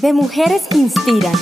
De mujeres que inspiran.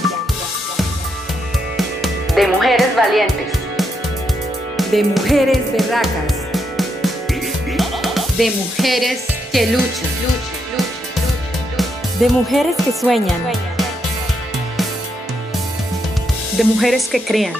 De mujeres valientes. De mujeres berracas. De mujeres que luchan. De mujeres que sueñan. De mujeres que crean,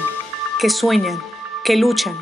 que sueñan, que luchan.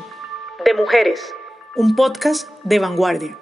De mujeres. Un podcast de vanguardia.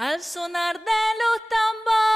Al sonar de los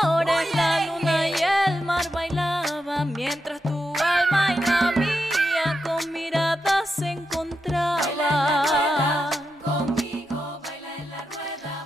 tambores, la luna y el mar bailaban mientras tu alma y la mía con miradas se encontraban.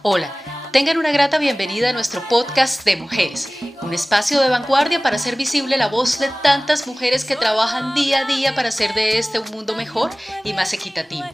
Hola, tengan una grata bienvenida a nuestro podcast de mujeres, un espacio de vanguardia para hacer visible la voz de tantas mujeres que trabajan día a día para hacer de este un mundo mejor y más equitativo.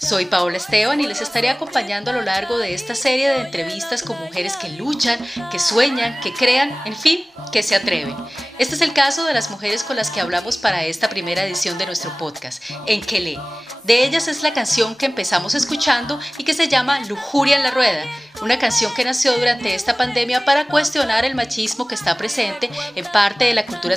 Soy Paola Esteban y les estaré acompañando a lo largo de esta serie de entrevistas con mujeres que luchan, que sueñan, que crean, en fin, que se atreven. Este es el caso de las mujeres con las que hablamos para esta primera edición de nuestro podcast, En lee. De ellas es la canción que empezamos escuchando y que se llama Lujuria en la Rueda, una canción que nació durante esta pandemia para cuestionar el machismo que está presente en parte de la cultura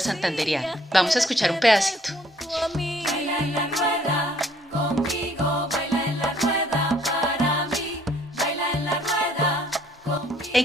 santanderiana. Vamos a escuchar un pedacito.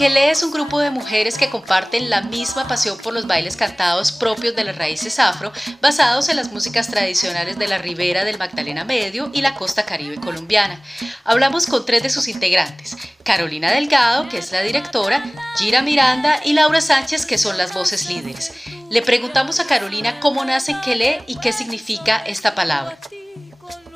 Quelé es un grupo de mujeres que comparten la misma pasión por los bailes cantados propios de las raíces afro, basados en las músicas tradicionales de la ribera del Magdalena Medio y la costa caribe colombiana. Hablamos con tres de sus integrantes, Carolina Delgado, que es la directora, Gira Miranda y Laura Sánchez, que son las voces líderes. Le preguntamos a Carolina cómo nace Quelé y qué significa esta palabra.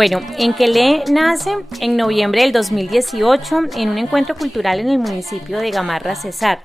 Bueno, en Quelé nace en noviembre del 2018 en un encuentro cultural en el municipio de Gamarra Cesar,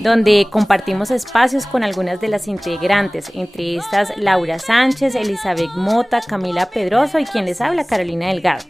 donde compartimos espacios con algunas de las integrantes, entre estas Laura Sánchez, Elizabeth Mota, Camila Pedroso y quien les habla, Carolina Delgado.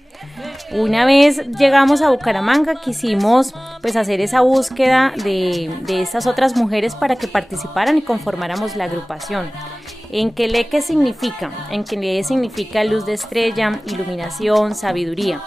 Una vez llegamos a Bucaramanga quisimos pues hacer esa búsqueda de, de estas otras mujeres para que participaran y conformáramos la agrupación. En le ¿qué significa? En le significa luz de estrella, iluminación, sabiduría.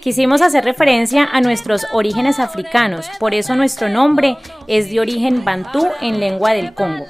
Quisimos hacer referencia a nuestros orígenes africanos, por eso nuestro nombre es de origen bantú en lengua del Congo.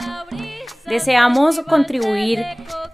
Deseamos contribuir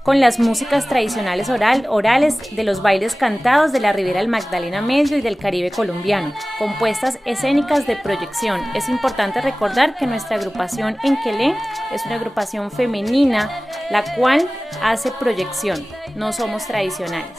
con las músicas tradicionales oral, orales de los bailes cantados de la Ribera del Magdalena Medio y del Caribe colombiano, compuestas escénicas de proyección. Es importante recordar que nuestra agrupación en Quelé es una agrupación femenina, la cual hace proyección, no somos tradicionales.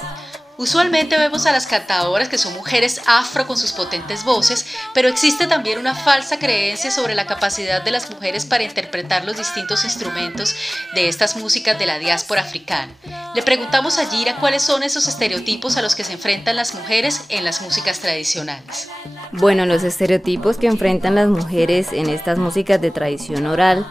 Usualmente vemos a las cantadoras que son mujeres afro con sus potentes voces, pero existe también una falsa creencia sobre la capacidad de las mujeres para interpretar los distintos instrumentos de estas músicas de la diáspora africana. Le preguntamos a Gira cuáles son esos estereotipos a los que se enfrentan las mujeres en las músicas tradicionales. Bueno, los estereotipos que enfrentan las mujeres en estas músicas de tradición oral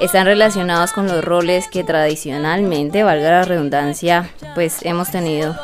están relacionados con los roles que tradicionalmente, valga la redundancia, pues hemos tenido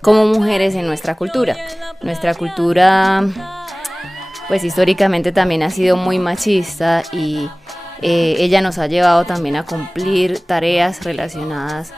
como mujeres en nuestra cultura. Nuestra cultura, pues históricamente también ha sido muy machista y eh, ella nos ha llevado también a cumplir tareas relacionadas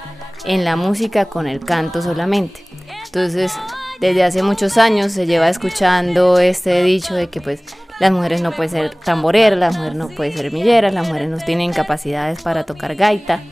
en la música con el canto solamente. Entonces, desde hace muchos años se lleva escuchando este dicho de que pues las mujeres no pueden ser tamboreras, las mujeres no pueden ser milleras, las mujeres no tienen capacidades para tocar gaita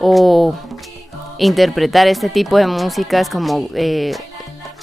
o interpretar este tipo de músicas como eh,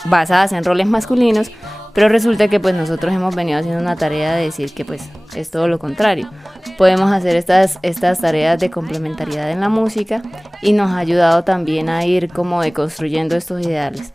basadas en roles masculinos, pero resulta que pues nosotros hemos venido haciendo una tarea de decir que pues es todo lo contrario. Podemos hacer estas, estas tareas de complementariedad en la música y nos ha ayudado también a ir como deconstruyendo estos ideales.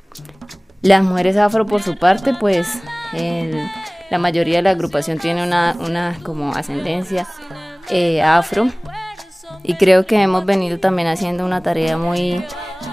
Las mujeres afro por su parte pues la mayoría de la agrupación tiene una, una como ascendencia eh, afro y creo que hemos venido también haciendo una tarea muy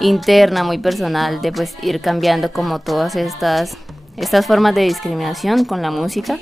interna, muy personal de pues ir cambiando como todas estas estas formas de discriminación con la música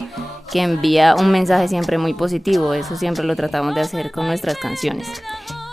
que envía un mensaje siempre muy positivo, eso siempre lo tratamos de hacer con nuestras canciones.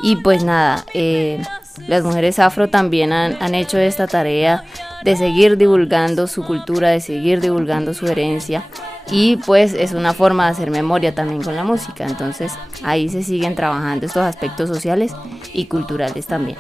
Y pues nada, eh, las mujeres afro también han, han, hecho esta tarea de seguir divulgando su cultura, de seguir divulgando su herencia y pues es una forma de hacer memoria también con la música. Entonces ahí se siguen trabajando estos aspectos sociales y culturales también.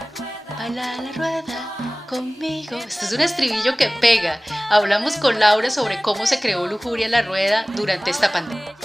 Baila la rueda conmigo. Este es un estribillo que pega. Hablamos con Laura sobre cómo se creó Lujuria en la Rueda durante esta pandemia.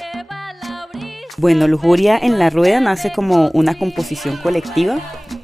Bueno, Lujuria en la Rueda nace como una composición colectiva.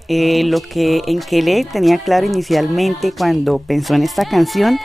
Eh, lo que en Kele tenía claro inicialmente cuando pensó en esta canción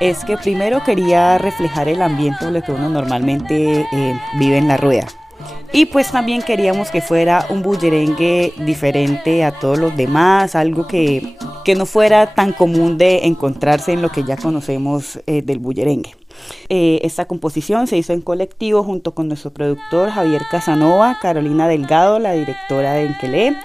es que primero quería reflejar el ambiente en lo que uno normalmente eh, vive en la rueda. Y pues también queríamos que fuera un bullerengue diferente a todos los demás, algo que, no fuera tan común de encontrarse en lo que ya conocemos eh, del bullerengue. Eh, esta composición se hizo en colectivo junto con nuestro productor Javier Casanova, Carolina Delgado, la directora de Enquelé,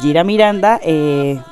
Gira Miranda,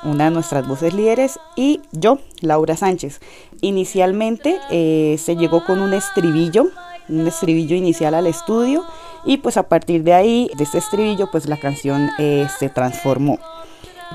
una de nuestras voces líderes, y yo, Laura Sánchez. Inicialmente se llegó con un estribillo, un estribillo inicial al estudio y pues a partir de ahí, de este estribillo, pues la canción eh, se transformó.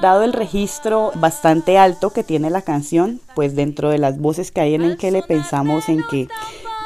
Dado el registro bastante alto que tiene la canción, pues dentro de las voces que hay en el que le pensamos en que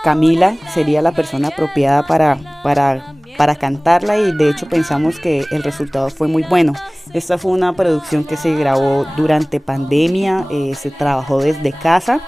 Camila sería la persona apropiada para, para, para cantarla y de hecho pensamos que el resultado fue muy bueno. Esta fue una producción que se grabó durante pandemia, eh, se trabajó desde casa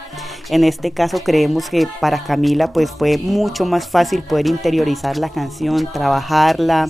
en este caso creemos que para Camila pues fue mucho más fácil poder interiorizar la canción, trabajarla,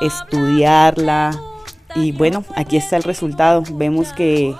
estudiarla y bueno, aquí está el resultado. Vemos que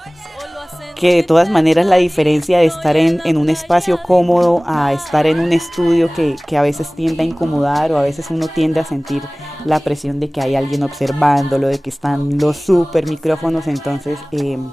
que de todas maneras la diferencia de estar en, un espacio cómodo a estar en un estudio que, a veces tiende a incomodar o a veces uno tiende a sentir la presión de que hay alguien observándolo, de que están los super micrófonos, entonces em,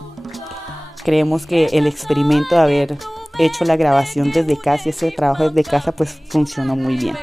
creemos que el experimento de haber hecho la grabación desde casa y ese trabajo desde casa pues funcionó muy bien.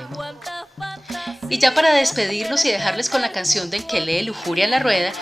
Y ya para despedirnos y dejarles con la canción de lee Lujuria en la Rueda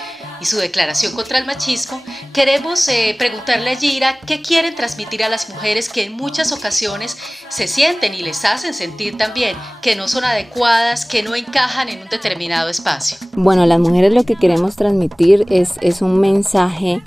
y su declaración contra el machismo, queremos eh, preguntarle a Gira qué quieren transmitir a las mujeres que en muchas ocasiones se sienten y les hacen sentir también que no son adecuadas, que no encajan en un determinado espacio. Bueno, las mujeres lo que queremos transmitir es, es un mensaje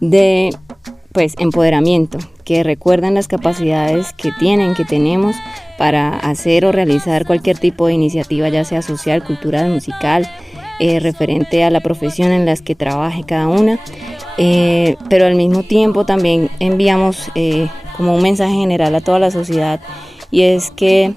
de pues empoderamiento, que recuerdan las capacidades que tienen, que tenemos para hacer o realizar cualquier tipo de iniciativa, ya sea social, cultural, musical, eh, referente a la profesión en las que trabaje cada una, eh, pero al mismo tiempo también enviamos eh, como un mensaje general a toda la sociedad y es que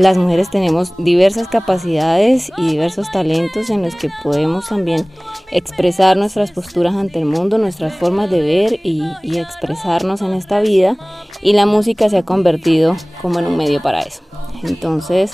las mujeres tenemos diversas capacidades y diversos talentos en los que podemos también expresar nuestras posturas ante el mundo, nuestras formas de ver y, expresarnos en esta vida y la música se ha convertido como en un medio para eso. Entonces,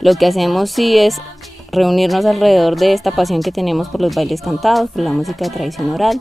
lo que hacemos sí es reunirnos alrededor de esta pasión que tenemos por los bailes cantados, por la música de tradición oral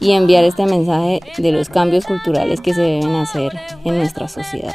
y enviar este mensaje de los cambios culturales que se deben hacer en nuestra sociedad.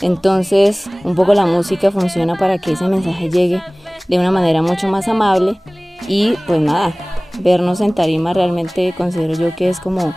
Entonces, un poco la música funciona para que ese mensaje llegue de una manera mucho más amable y pues nada, vernos en tarima realmente considero yo que es como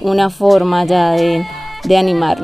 una forma ya de, de animar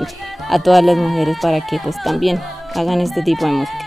a todas las mujeres para que pues también hagan este tipo de música.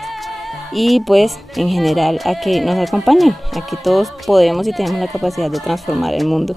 Y pues en general a que nos acompañen, a que todos podemos y tenemos la capacidad de transformar el mundo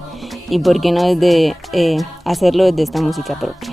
y por qué no desde eh, hacerlo desde esta música propia.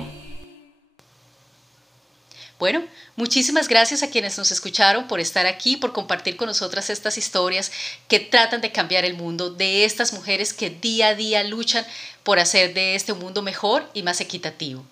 Bueno, muchísimas gracias a quienes nos escucharon por estar aquí, por compartir con nosotras estas historias que tratan de cambiar el mundo de estas mujeres que día a día luchan por hacer de este un mundo mejor y más equitativo.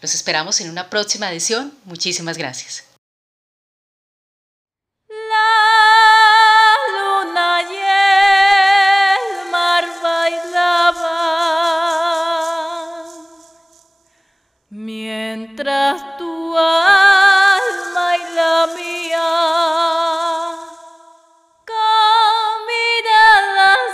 Los esperamos en una próxima edición. Muchísimas gracias.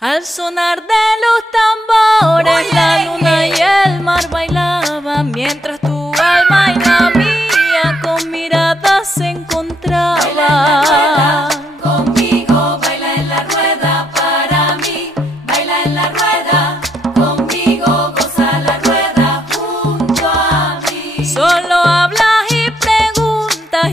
Al sonar de los tambores, la luna y el mar bailaban mientras tu alma y la mía con miradas se encontraban.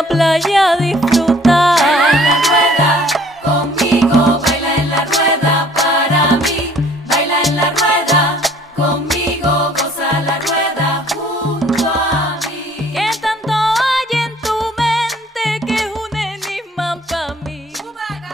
La playa disfrutar. Baila en la rueda conmigo, baila en la rueda para mí. Baila en la rueda conmigo, goza la rueda junto a mí. ¿Qué tanto hay en tu mente que es un enigma para mí?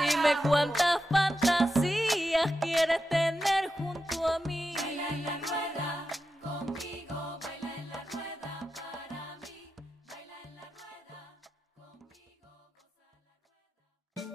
Dime cuántas fantasías quieres tener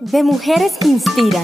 De mujeres que inspiran.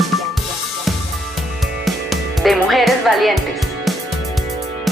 De mujeres valientes.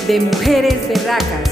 De mujeres berracas.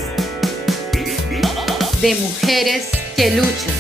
De mujeres que luchan.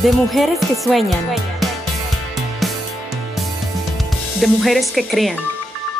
De mujeres que sueñan. De mujeres que crean,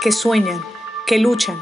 que sueñan, que luchan.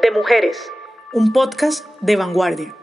De mujeres. Un podcast de vanguardia.